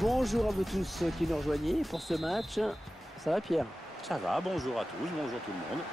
Bonjour à vous tous qui nous rejoignez pour ce match. Ça va Pierre? Ça va, bonjour à tous, bonjour tout le monde.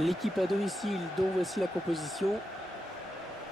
L'équipe à domicile dont voici la composition.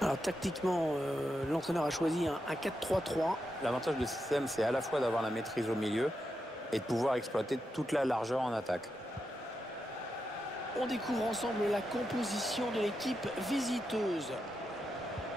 Alors tactiquement, euh, l'entraîneur a choisi un, un 4-3-3. L'avantage du système, c'est à la fois d'avoir la maîtrise au milieu et de pouvoir exploiter toute la largeur en attaque. On découvre ensemble la composition de l'équipe visiteuse.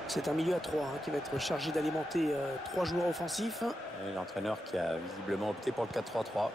C'est un milieu à 3 qui va être chargé d'alimenter euh, trois joueurs offensifs. Et L'entraîneur qui a visiblement opté pour le 4-3-3.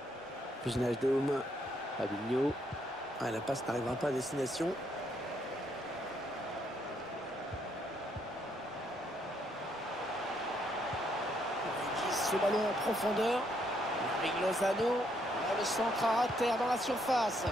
Pusinage d'homme, Fabinho. Ah, la passe n'arrivera pas à destination. Ce ballon en profondeur. Avec Lozano. Là, le centre à terre dans la surface.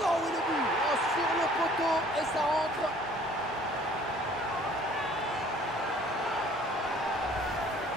Oh oui le but Oh, Sur le poteau et ça rentre.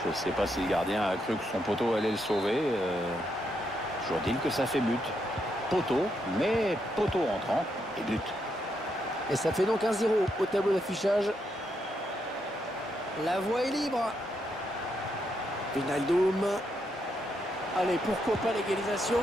Je ne sais pas si le gardien a cru que son poteau allait le sauver. Euh, toujours dit que ça fait but. Poteau, mais poteau entrant et but. Et ça fait donc 1-0 au tableau d'affichage. La voie est libre. Vinaldoom. Allez, pourquoi pas l'égalisation?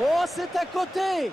Oh, c'est à côté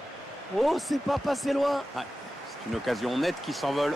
Oh, c'est pas passé loin Ouais, c'est une occasion nette qui s'envole.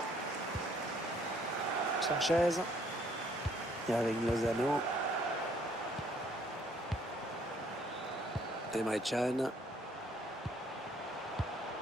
Sanchez. Avec Lozano. Emre Can.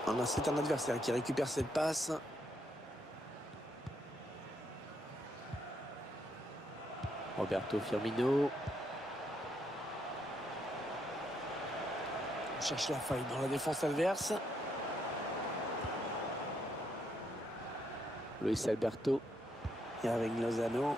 Ah non, C'est un adversaire qui récupère cette passe. Roberto Firmino. On cherche la faille dans la défense adverse. Luis Alberto. Et avec Lozano.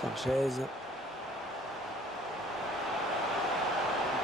Sanchez.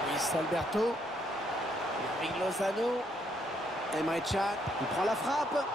Luis Alberto. Avec Lozano. Emre Can. Il prend la frappe.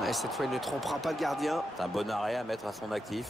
Ouais, cette fois, il ne trompera pas le gardien. C'est un bon arrêt à mettre à son actif.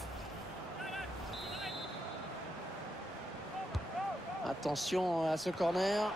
Attention à ce corner.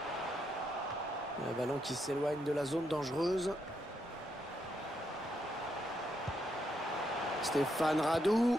Le ballon qui s'éloigne de la zone dangereuse. Stéphane Radou.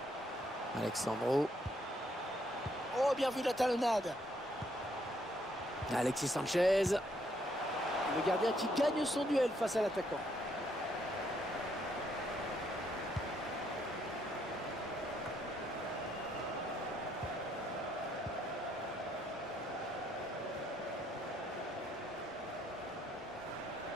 Alexandro. Oh, bien vu la talonnade. Alexis Sanchez. Le gardien qui gagne son duel face à l'attaquant.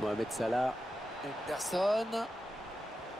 Mohamed Salah. Personne.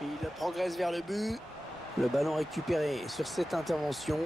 Il progresse vers le but. Le ballon récupéré sur cette intervention.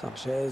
Sanchez.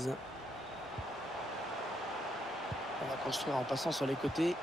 On va construire en passant sur les côtés.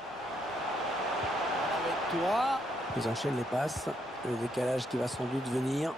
Avec toi. Ils enchaînent les passes. Le décalage qui va sans doute venir.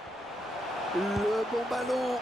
Le bon ballon.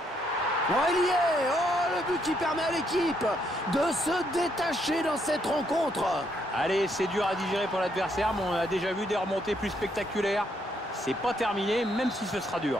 Oh, il y est Oh, le but qui permet à l'équipe de se détacher dans cette rencontre. Allez, c'est dur à digérer pour l'adversaire, mais on a déjà vu des remontées plus spectaculaires. C'est pas terminé, même si ce sera dur.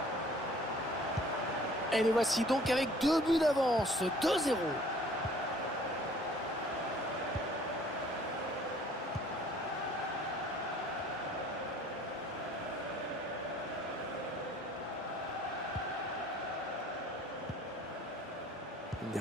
Et les voici donc avec deux buts d'avance, 2-0.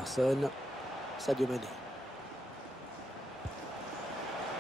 Anderson, Sadio Mané.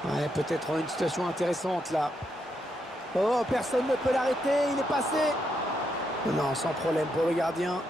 Ouais, peut-être une situation intéressante là. Oh, personne ne peut l'arrêter, il est passé. Non, sans problème pour le gardien.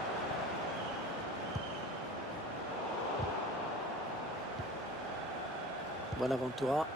Bonaventura.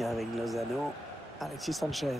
Et avec Lozano, Alexis Sanchez.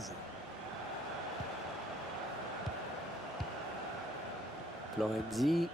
Florenzi.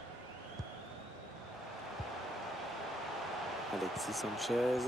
Alexis Sanchez.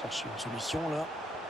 Cherche une solution là.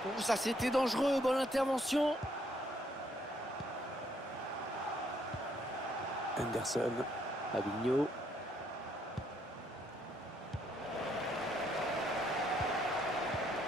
Oh, ça c'était dangereux, bonne intervention. Anderson, Avigno.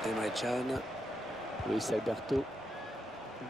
Emre Can. Luis Alberto.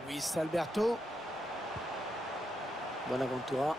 Luis Alberto. Bonaventura.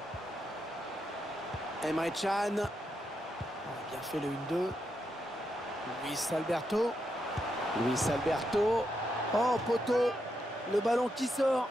Emre Can. Bien fait le 1-2. Luis Alberto. Luis Alberto. Oh, poteau. Le ballon qui sort.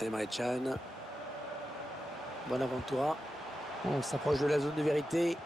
Emre Can. Bonaventura. On s'approche de la zone de vérité.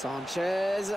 Sanchez.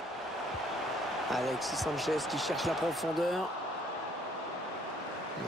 Alexis Sanchez qui cherche la profondeur.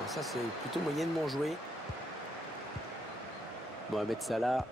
Ça c'est plutôt moyennement joué. Mohamed Salah.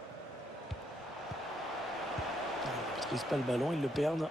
Il ne maîtrise pas le ballon, ils le perdent.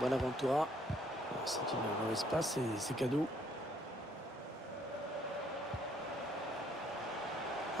Bonaventura. C'est une mauvaise passe et c'est cadeau.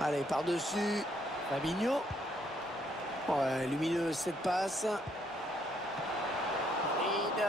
Allez, par-dessus. Fabinho. Ouais, lumineux cette passe.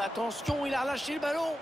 Attention, il a relâché le ballon.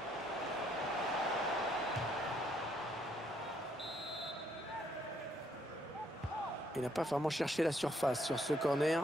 Il n'a pas vraiment cherché la surface sur ce corner.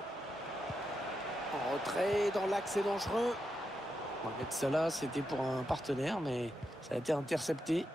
En retrait, dans l'axe, dangereux. Mohamed Salah, c'était pour un partenaire, mais ça a été intercepté.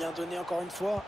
Bien donné encore une fois.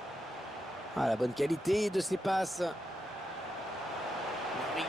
Ah, la bonne qualité de ses passes.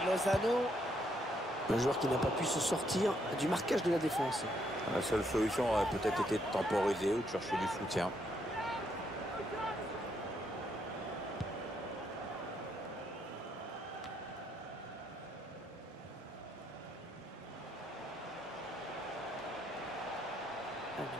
Lozano. Un joueur qui n'a pas pu se sortir du marquage de la défense. La seule solution aurait peut-être été de temporiser ou de chercher du soutien.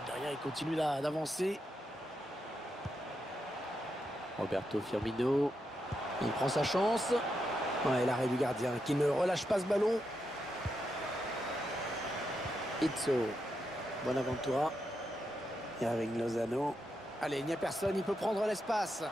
Derrière, il continue d'avancer. Roberto Firmino. Il prend sa chance. Ouais, l'arrêt du gardien qui ne relâche pas ce ballon. Itzo. Bonaventura. Et avec Lozano. Allez, il n'y a personne, il peut prendre l'espace.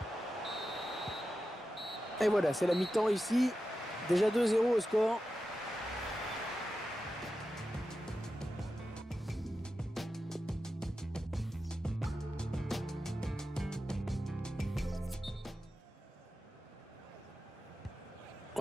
Et voilà, c'est la mi-temps ici. Déjà 2-0 au score.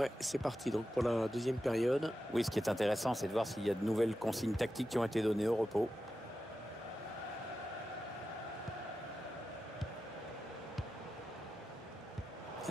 Ouais, c'est parti donc pour la deuxième période. Oui, ce qui est intéressant, c'est de voir s'il y a de nouvelles consignes tactiques qui ont été données au repos.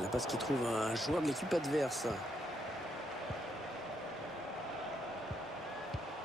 La passe qui trouve un joueur de l'équipe adverse.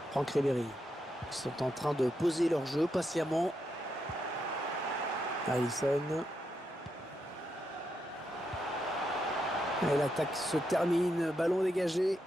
Franck Ribéry. Ils sont en train de poser leur jeu patiemment. Allison. Et l'attaque se termine, ballon dégagé.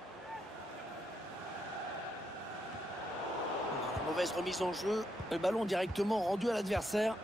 Mauvaise remise en jeu, le ballon directement rendu à l'adversaire.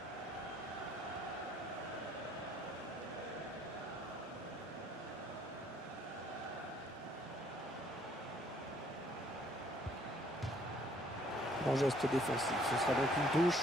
Bon geste défensif, ce sera donc une touche.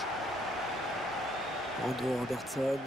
Andrew Robertson.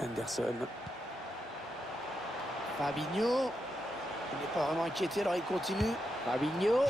Anderson. Fabinho. Il n'est pas vraiment inquiété, alors il continue. Fabinho.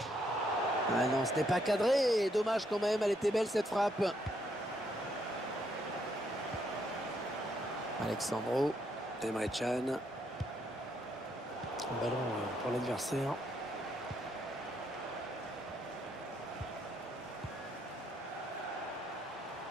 Ah non, ce n'est pas cadré. Dommage quand même, elle était belle cette frappe. Alexandro. Emre Can. Ballon euh, pour l'adversaire.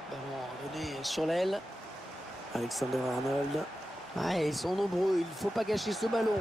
Ballon donné sur l'aile. Alexander Arnold. Ouais, ils sont nombreux, il ne faut pas gâcher ce ballon.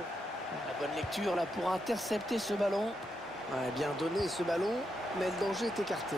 La bonne lecture là pour intercepter ce ballon. Bien donné ce ballon, mais le danger est écarté.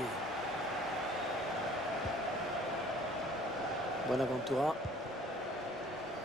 Bonaventura.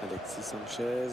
Alexis Sanchez.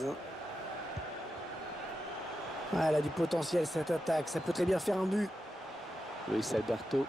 Ouais, elle a du potentiel cette attaque, ça peut très bien faire un but. Luis Alberto.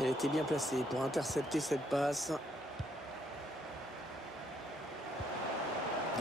Elle était bien placée pour intercepter cette passe.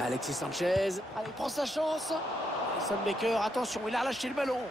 Alexis Sanchez. Allez, il prend sa chance. Alison Baker, attention, il a relâché le ballon.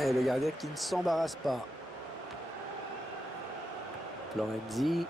Et le gardien qui ne s'embarrasse pas. Florenzi.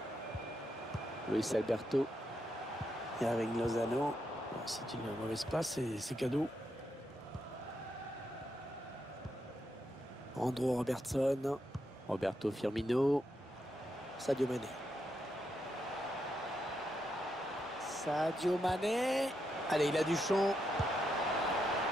Luis Alberto. Et avec Lozano. C'est une mauvaise passe et c'est cadeau. Andrew Robertson. Roberto Firmino. Sadio Mané. Sadio Mané. Allez, il a du champ.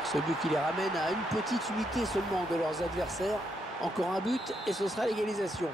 Ce but qui les ramène à une petite unité seulement de leurs adversaires. Encore un but et ce sera l'égalisation.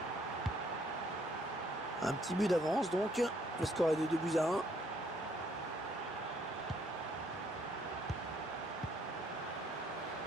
Un petit but d'avance donc. Le score est de 2 buts à 1.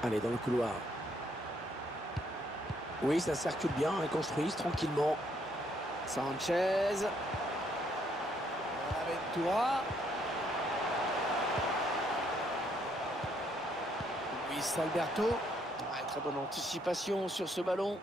Allez, dans le couloir. Oui, ça circule bien, ils construisent tranquillement. Sanchez. Aventura. Luis Alberto. Très bonne anticipation sur ce ballon.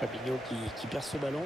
Fabinho qui, qui perd ce ballon.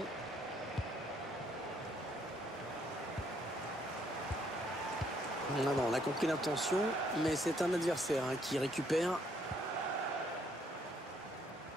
Non, non, on a compris l'intention, mais c'est un adversaire hein, qui récupère.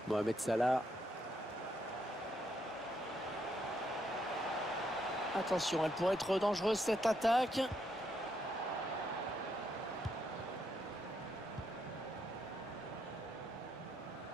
Mohamed Salah. Attention, elle pourrait être dangereuse cette attaque.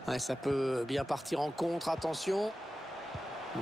Ouais, ça peut bien partir en contre, attention.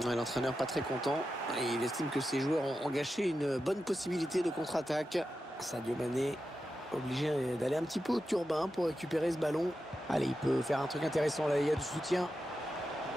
Ouais, L'entraîneur pas très content. Et il estime que ses joueurs ont, ont gâché une bonne possibilité de contre-attaque. Sadio Mané obligé d'aller un petit peu au turbin pour récupérer ce ballon. Allez, il peut faire un truc intéressant là, il y a du soutien.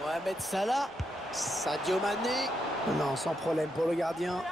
Mohamed Salah, Sadio Mané. Non, sans problème pour le gardien.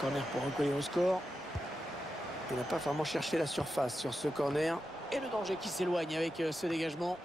Corner pour recoller au score. Il n'a pas vraiment cherché la surface sur ce corner. Et le danger qui s'éloigne avec euh, ce dégagement.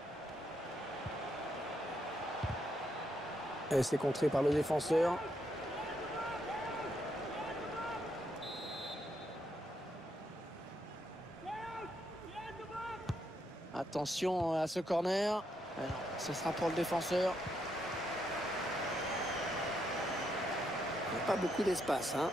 Et c'est contré par le défenseur. Attention à ce corner. Alors, ce sera pour le défenseur. Il n'y a pas beaucoup d'espace. Hein.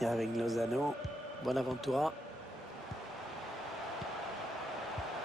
Et avec Lozano, Bonaventura.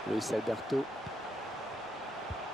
Luis Alberto.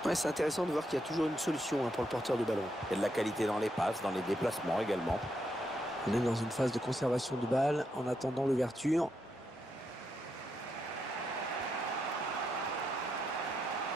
Ouais, c'est intéressant de voir qu'il y a toujours une solution hein, pour le porteur du ballon. Il y a de la qualité dans les passes, dans les déplacements également. On est dans une phase de conservation de balle en attendant l'ouverture.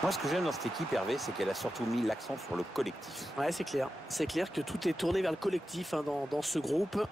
Moi, ce que j'aime dans cette équipe, Hervé, c'est qu'elle a surtout mis l'accent sur le collectif. Ouais, c'est clair. C'est clair que tout est tourné vers le collectif hein, dans, dans, ce groupe.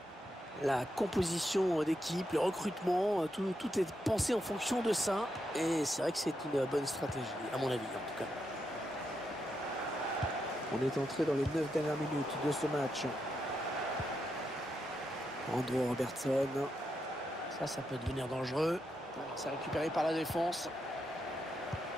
La composition d'équipe, le recrutement, euh, tout, tout, est pensé en fonction de ça. Et c'est vrai que c'est une bonne stratégie, à mon avis, en tout cas. On est entré dans les 9 dernières minutes de ce match. Andrew Robertson. Ça, ça peut devenir dangereux. C'est récupéré par la défense.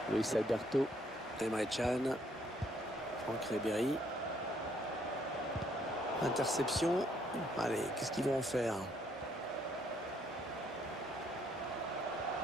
Luis Alberto, Emre Can, Franck Ribéry. Interception. Allez, qu'est-ce qu'ils vont en faire?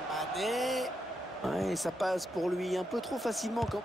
Mané. Ouais, ça passe pour lui un peu trop facilement. Quand...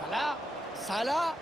Salah Salah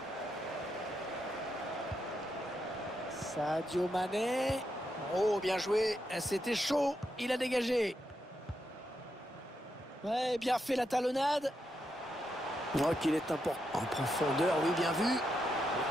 Sadio Mané. Oh, bien joué. C'était chaud. Il a dégagé. Ouais, bien fait la talonnade. Oh, qu'il est important. En profondeur, oui, bien vu.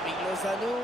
Eric Lozano.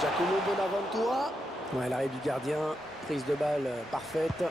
Giacomo Bonaventura. Ouais, l'arrêt du gardien. Prise de balle euh, parfaite.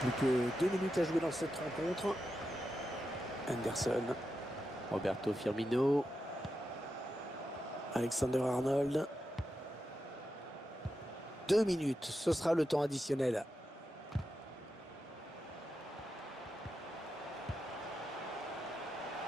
Plus que deux minutes à jouer dans cette rencontre. Anderson. Roberto Firmino. Alexander Arnold. Deux minutes, ce sera le temps additionnel.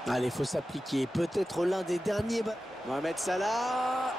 Allez, il faut s'appliquer. Peut-être l'un des derniers. Mohamed Salah.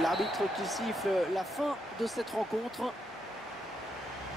L'arbitre qui siffle la fin de cette rencontre.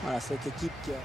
Voilà, cette équipe qui a...